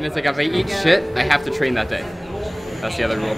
And it's like if I eat shit, I have to train that day. That's the other rule.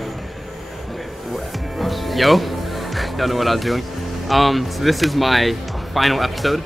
Yo, don't know what I was doing. Um, so this is my final episode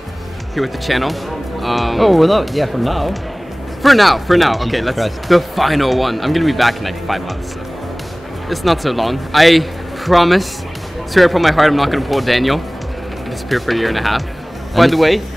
here with the channel. Um, Oh, well, no, yeah, for now. For now, for now. Okay, Jesus let's Christ. the final one. I'm gonna be back in like five months. So. It's not so long. I promise, swear upon my heart, I'm not gonna pull Daniel. and Disappear for a year and a half. By And- the way.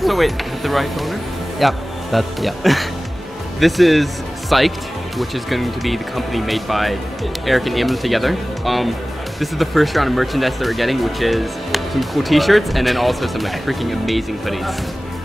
So wait, is the right owner? Yeah, that's, yeah. This is Psyched, which is going to be the company made by Eric and Emil together. Um, this is the first round of merchandise that we're getting, which is some cool T-shirts and then also some like freaking amazing hoodies.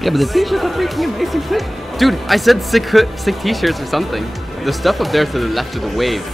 yeah, but the t-shirts are freaking amazing too. Dude, I said sick sick t-shirts or something. The stuff up there to the left of the wave,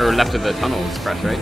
or left of the tunnel is fresh, right?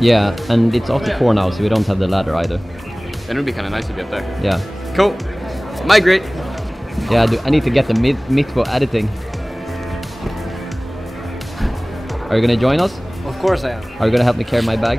Yeah, and it's off the four now, so we don't have the ladder either. Then it would be kind of nice to be up there. Yeah. Cool. Migrate. Yeah, I, do, I need to get the mid Mitbo editing. Are you gonna join us? Of course I am. Are you gonna help me carry my bag?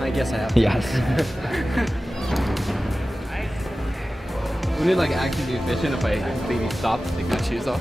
I guess I have. Yes. Wouldn't it like actually be efficient if I completely stopped to take my shoes off?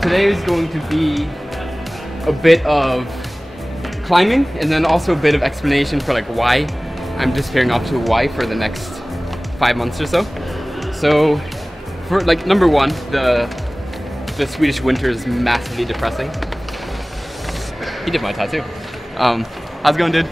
Today is going to be a bit of climbing and then also a bit of explanation for like why I'm disappearing off to Hawaii for the next five months or so. So for like number one, the the Swedish winter is massively depressing. He did my tattoo. Um, how's it going, dude?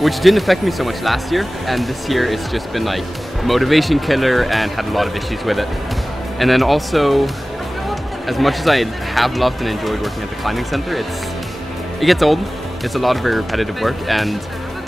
which didn't affect me so much last year and this year it's just been like motivation killer and had a lot of issues with it and then also as much as i have loved and enjoyed working at the climbing center it's it gets old it's a lot of very repetitive work and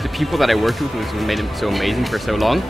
the people that i worked with was made it so amazing for so long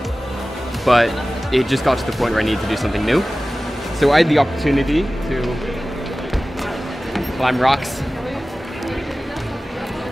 but it just got to the point where i needed to do something new so i had the opportunity to climb rocks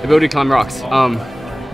ability to climb rocks. Um,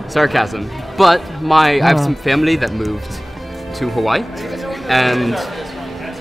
sarcasm. But my, I have some family that moved to Hawaii, and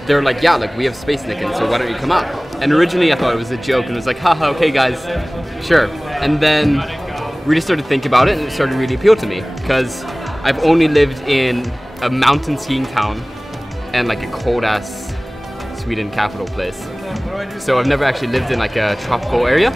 they're like, yeah, like we have space, Nikken, so why don't you come out? And originally I thought it was a joke, and it was like, haha, okay, guys, sure. And then really started to think about it, and it started to really appeal to me because I've only lived in a mountain skiing town and like a cold ass Sweden capital place. So I've never actually lived in like a tropical area.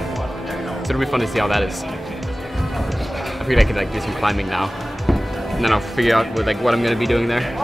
So it'll be fun to see how that is. I figured I could like do some climbing now, and then I'll figure out what, like what I'm gonna be doing there.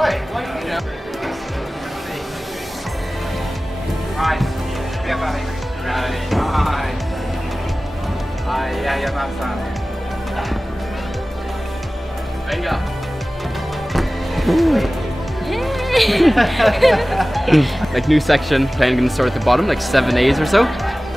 like new section, planning gonna start at the bottom, like seven A's or so,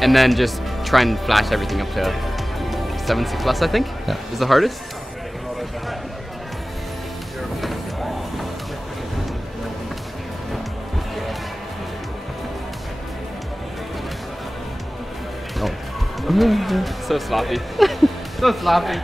and then just try and flash everything up to seven C plus. I think Yeah. is the hardest. Oh. So sloppy. so sloppy.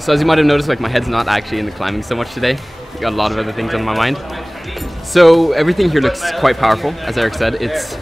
So as you might have noticed, like my head's not actually in the climbing so much today. Got a lot of other things on my mind. So everything here looks quite powerful, as Eric said. It's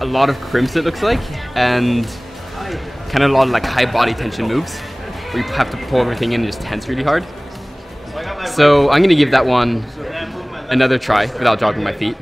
a lot of crimps it looks like, and kind of a lot of like high body tension moves, you have to pull everything in and just tense really hard. So I'm gonna give that one another try without jogging my feet,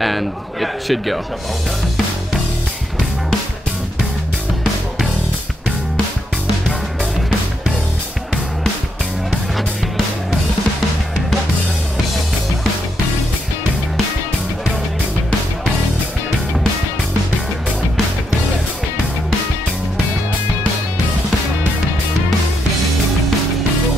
and it should go.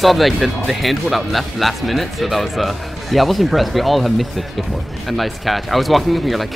Saw like the, the hand hold out left last minute, so that was a, Yeah, I was impressed. We all have missed it before. a nice catch. I was walking up and you're like,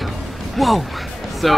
whoa. So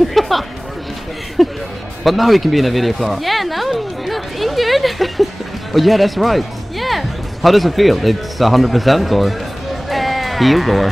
But now we can be in a video, Clara. Yeah, now I'm not injured. Oh yeah, that's right. yeah. How does it feel? It's 100% or Uh, healed or?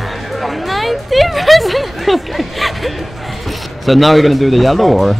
90%. So now you're gonna do the yellow or?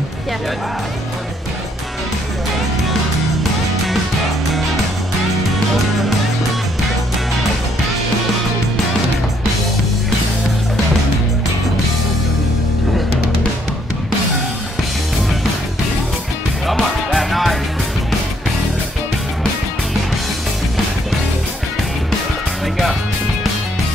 go.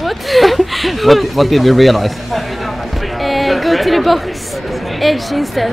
what? what, what did you realize? Uh, go to the box edge instead,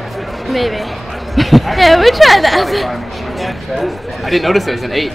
maybe. yeah, we tried that. I didn't notice it was an eight.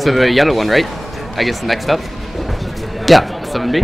So the yellow one, right? I guess next up. Yeah. Seven B.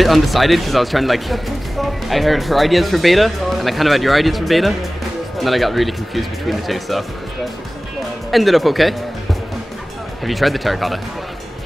bit undecided because I was trying to like, I heard her ideas for beta, and I kind of had your ideas for beta, and then I got really confused between the two. So ended up okay. Have you tried the terracotta?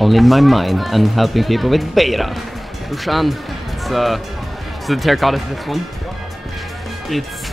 Only in my mind and helping people with beta. Ushan. It's uh, so the terracotta is this one. It's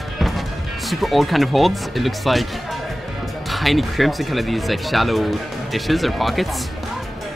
super old kind of holds. It looks like tiny crimps in kind of these like shallow dishes or pockets,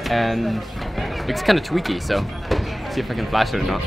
and looks kind of tweaky. So see if I can flash it or not.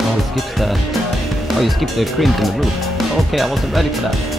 Oh, you skipped the. Oh, you skipped the crimp in the roof. Okay, I wasn't ready for that.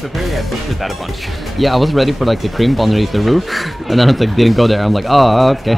So apparently I butchered that a bunch. Yeah, I was ready for like the crimp underneath the roof, and then it's like didn't go there. I'm like, oh, okay.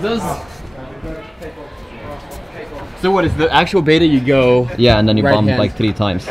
Those. So what is the actual beta? You go. Yeah, and then you Right like three times.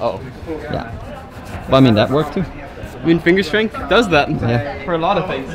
Oh. Yeah. But I mean, that worked too. I mean, finger strength does that Yeah. for a lot of things.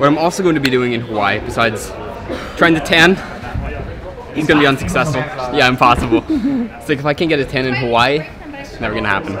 What I'm also going to be doing in Hawaii, besides trying to tan, is going to be unsuccessful. Yeah, impossible. It's like if I can't get a tan in Hawaii, it's never going to happen.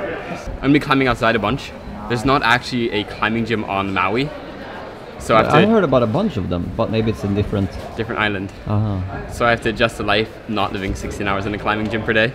I'm to be climbing outside a bunch. There's not actually a climbing gym on Maui, so I have to I heard about a bunch of them, but maybe it's a different. different island. Uh-huh. So I have to adjust to life, not living 16 hours in a climbing gym per day.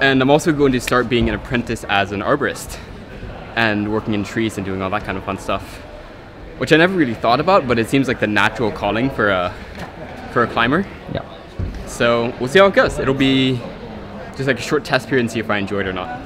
And I'm also going to start being an apprentice as an arborist and working in trees and doing all that kind of fun stuff, which I never really thought about, but it seems like the natural calling for a for a climber. Yeah. So we'll see how it goes. It'll be just like a short test period and see if I enjoy it or not.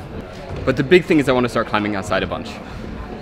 But the big thing is I want to start climbing outside a bunch,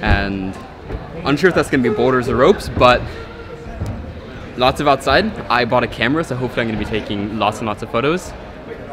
and I'm unsure if that's going to be boulders or ropes, but lots of outside. I bought a camera, so hopefully I'm going to be taking lots and lots of photos,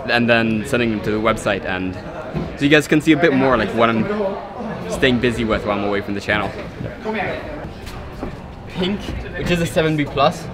and then sending them to the website, and so you guys can see a bit more like what I'm staying busy with while I'm away from the channel. Pink, which is a 7B plus,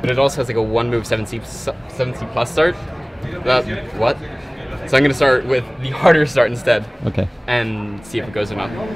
but it also has like a one move 7C 7C plus start. That what? So I'm gonna start with the harder start instead, Okay. and see if it goes or not. I'll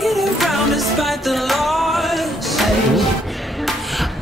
get it round despite the loss.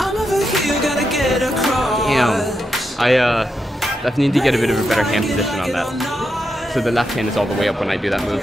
I'm over here, gotta get across. Damn. I uh, definitely need to get a bit of a better hand position on that. So the left hand is all the way up when I do that move.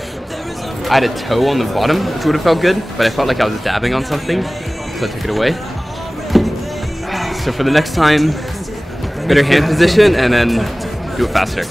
I had a toe on the bottom, which would have felt good, but I felt like I was dabbing on something, so I took it away. So for the next time, better hand position and then do it faster.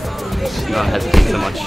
Not hesitate so much.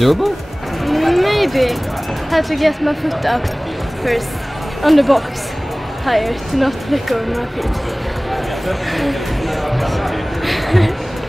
Doable? Maybe have to get my foot up first on the box higher to not let go of my feet.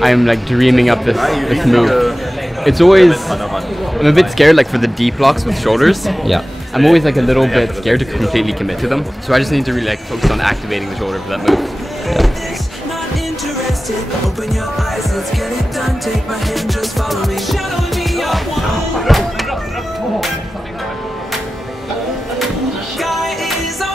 I am like dreaming up this, this move. it's always I'm a bit scared like for the deep locks with shoulders. Yeah. I'm always like a little bit scared to completely commit to them. So I just need to really like focus on activating the shoulder for that move. Not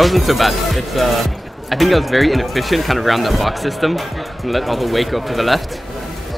That wasn't so bad. It's uh, I think I was very inefficient kind of around that box system and let all the weight go up to the left.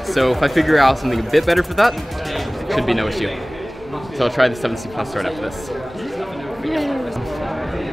So if I figure out something a bit better for that, it should be no issue. So I'll try the 7C plus start after this.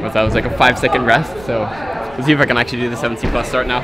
But that was like a five second rest, so let's see if I can actually do the 7C plus start now.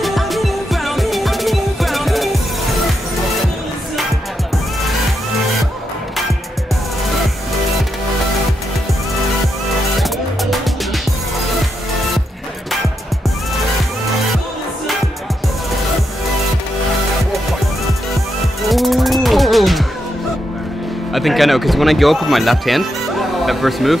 I think I know, because when I go up with my left hand, that first move,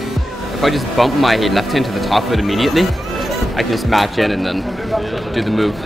if I just bump my left hand to the top of it immediately, I can just match in and then do the move.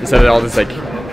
Instead of all this like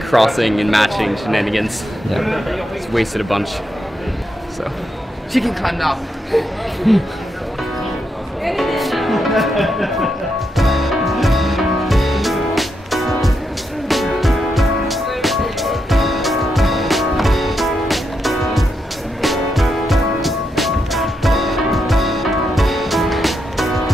crossing and matching shenanigans. Yeah. It's wasted a bunch. So she can climb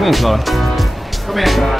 kom igen Clara. Kom igen Clara.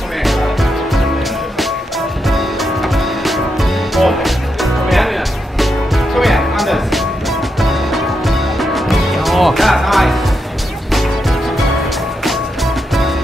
Kom igen Clara. Håll. Kom igen. Kom igen Anders. Ja! Där, nice.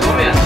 Kom igen!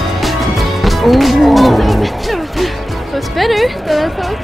was better than I thought.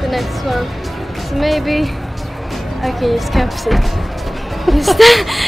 The next one. So maybe I can use capsule.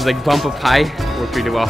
just like bump up high, worked really well.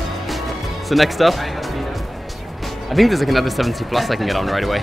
So next up, I think there's like another 7C plus I can get on right away.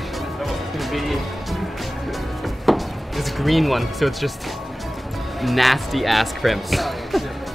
This green one. So it's just nasty ass crimps.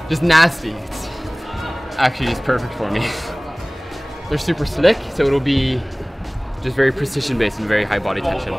just nasty. It's actually just perfect for me. They're super slick, so it'll be just very precision based and very high body tension.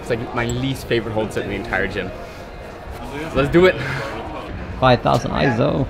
It's like my least favorite hold set in the entire gym. Let's do it. 5000 ISO.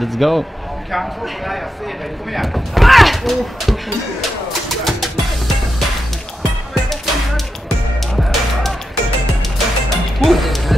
Let's go. Kan få det där, jag ser dig. Kom igen.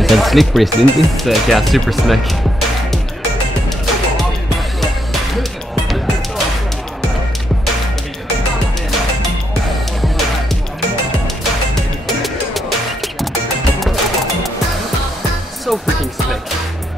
It said slick wrist, he? Sick, yeah, super slick.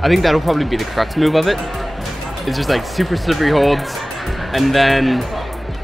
I think that'll probably be the crux move of it. It's just like super slippery holds, and then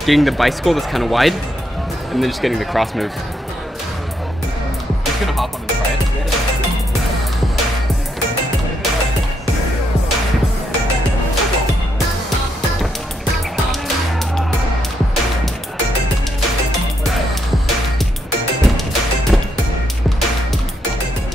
getting the bicycle that's kind of wide, and then just getting the cross move. I'm just gonna hop on and try it.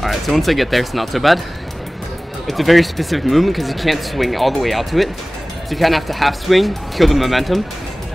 Alright, so once I get there, it's not so bad. It's a very specific movement because you can't swing all the way out to it. So you kind of have to half swing, kill the momentum,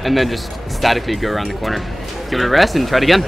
and then just statically go around the corner. give it a rest and try it again.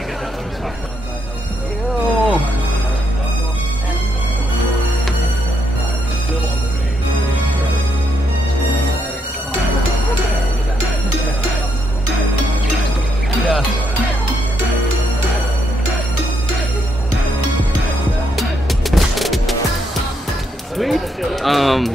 Um,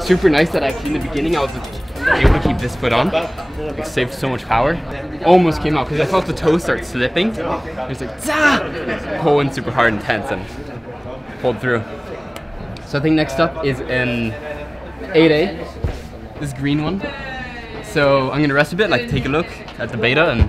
super nice that actually in the beginning I was able to keep this foot on. It saved so much power. Almost came out because I felt the toe start slipping. It was like, Zah! pull in super hard and tense and pulled through. So I think next up is an 8A, this green one. So I'm gonna rest a bit, like take a look at the beta and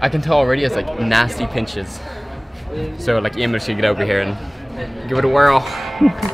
I can tell already it's like nasty pinches. So like Emil should get over here and give it a whirl.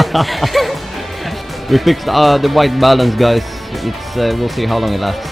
We fixed uh, the white balance, guys. It's uh, we'll see how long it lasts.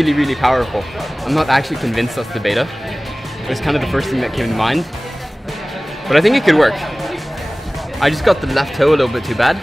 Really, really powerful. I'm not actually convinced that's the beta. It was kind of the first thing that came to mind. But I think it could work. I just got the left toe a little bit too bad.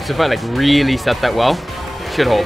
So if I like really set that well, should hold.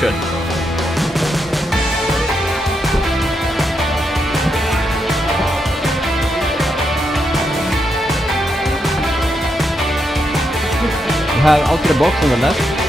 Should. Have out the box on the left.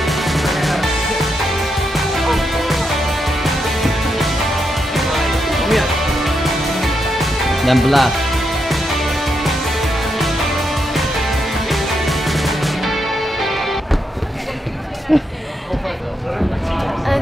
I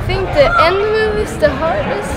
think the end move is the hardest.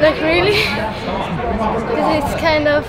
Like really, because it's kind of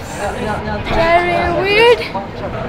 and weird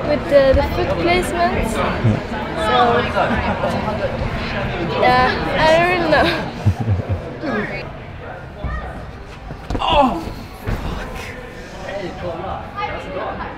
with the, the foot placement. So yeah, I don't really know.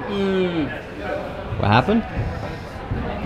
What happened?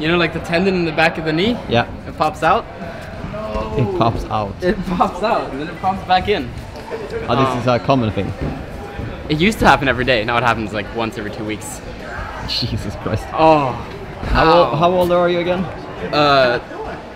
You know, like the tendon in the back of the knee, Yeah, it pops out. it pops out. It pops out and then it pops back in. Oh, this is a common thing. It used to happen every day. Now it happens like once every two weeks. Jesus Christ. Oh. How, old, how old are you again? Uh,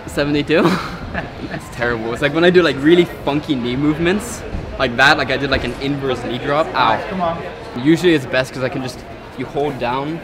72. That's terrible. It's like when I do like really funky knee movements, like that. Like I did like an inverse knee drop. Ow. Come on. Usually it's best because I can just you hold down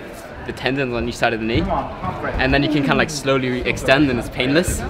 the tendons on each side of the knee, Come on. Halfway. and then you can kind of like slowly extend, and it's painless.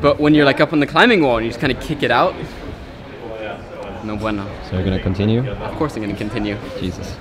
But when you're like up on the climbing wall and you just kind of kick it out, no bueno. So you're gonna continue? Of course I'm gonna continue. Jesus.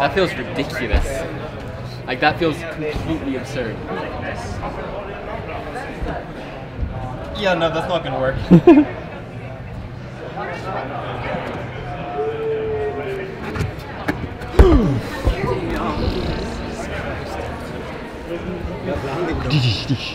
That feels ridiculous. Like that feels completely absurd. Yeah, no, that's not gonna work.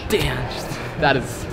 Damn, just, that is.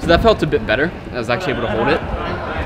So that felt a bit better. I was actually able to hold it.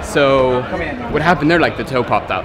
So what happened there? Like the toe popped out.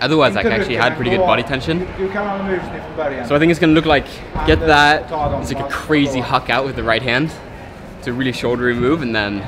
Otherwise, I actually had pretty good body tension. So I think it's gonna look like get that. It's like a crazy huck out with the right hand. It's a really shouldery move, and then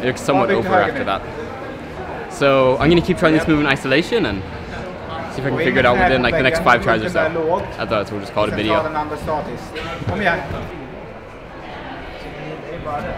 it looks somewhat big over after it. that. So I'm gonna keep trying this move in isolation and see if I can figure it out within like the next five tries or so. Otherwise, we'll just call it a video. den andra statiskt. Kom igen. Det är bara det.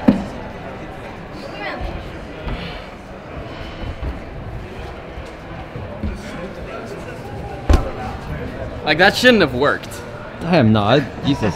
Like that shouldn't have worked. I am not. Jesus.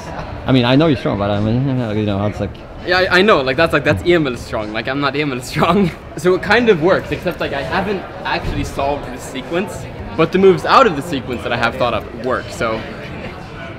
I mean, I know you're strong, but I mean, you know, it's like Yeah, I, I know. Like that's like that's Emil strong. Like I'm not Emil strong. so it kind of works, except like I haven't actually solved the sequence, but the moves out of the sequence that I have thought of work. So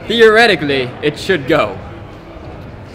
theoretically, it should go.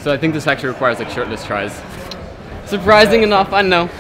So I think this actually requires like shirtless tries. Surprising enough, I know.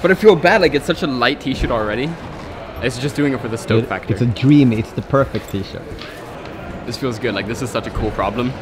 But I feel bad. Like it's such a light t-shirt already. It's just doing it for the stoke It- factor. It's a dream. It's the perfect t-shirt. This feels good. Like this is such a cool problem.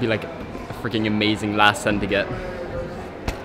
It's uh, be like a freaking amazing last send to get.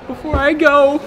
Before I go.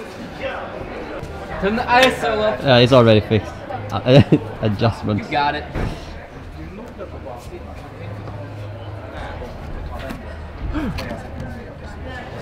Turn the ISO up. Yeah, it's already fixed. Uh, adjustments. Got it.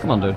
Come on, dude.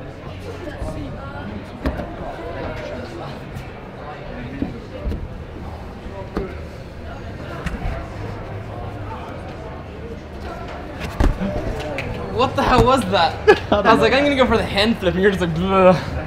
What the hell was that? I was like, I'm gonna go for the hand flip, and you're just like, "Bleh."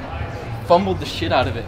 fumbled the shit out of it.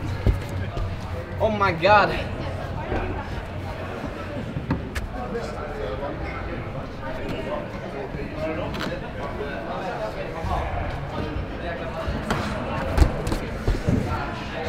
Oh my god.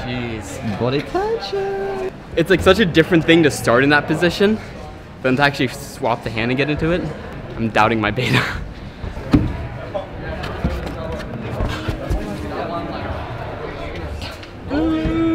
Jeez. Body tension. It's like such a different thing to start in that position than to actually swap the hand and get into it. I'm doubting my beta.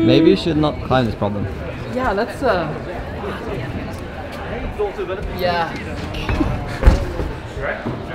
Maybe you should not climb this problem. Yeah, that's uh. Yeah.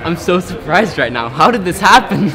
I'm so surprised right now. How did this happen?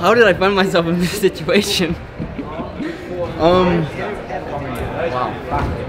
How did I find myself in this situation? Um. Wow.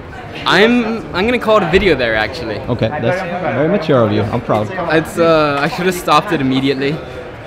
I'm I'm gonna call it a video there actually. Okay, that's very mature of you. I'm proud. It's uh I should have stopped it immediately.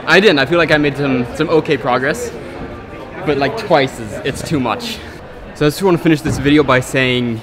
I didn't. I feel like I made some some okay progress, but like twice is it's too much. So I just want to finish this video by saying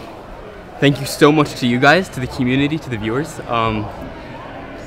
thank you so much to you guys, to the community, to the viewers. Um,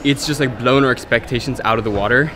it's just like blown our expectations out of the water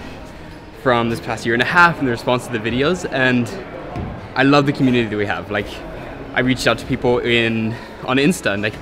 from this past year and a half and the response to the videos and I love the community that we have. Like I reached out to people in on Insta and like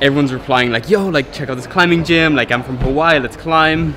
everyone's replying like yo like check out this climbing gym like I'm from Hawaii let's climb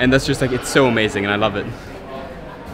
and that's just like it's so amazing and I love it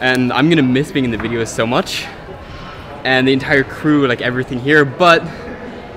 and I'm gonna miss being in the videos so much and the entire crew like everything here but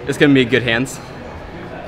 it's gonna be in good hands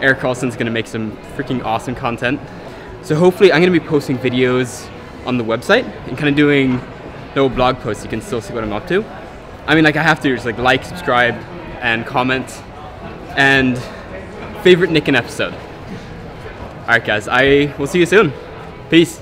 Eric Karlsson's gonna make some freaking awesome content so hopefully I'm gonna be posting videos on the website and kind of doing little blog posts. You can still see what I'm up to. I mean, like I have to just like like, subscribe, and comment, and favorite Nikken episode. All right, guys. I will see you soon. Peace.